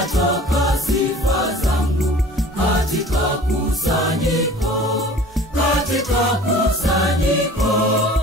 Nitachoka sifa zangu katika kusanyiko, katika kusanyiko,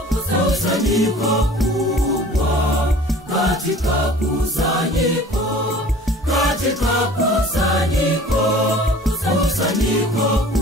kusanyiko kubwa, katika kusanyiko, katika kusanyiko, kusanyiko kubwa.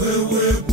where, where,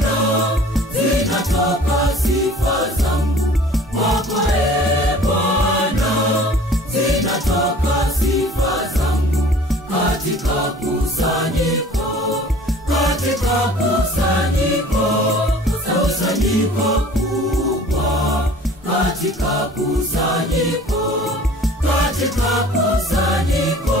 katika kusanyiko,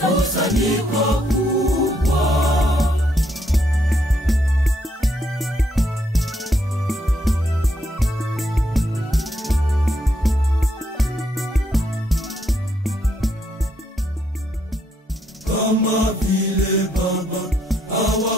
kusanyiko kubwa. Kama vile Baba awa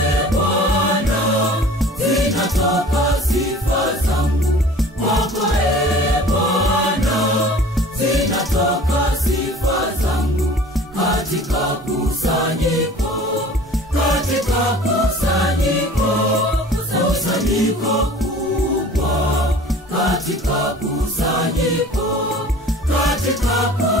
kwako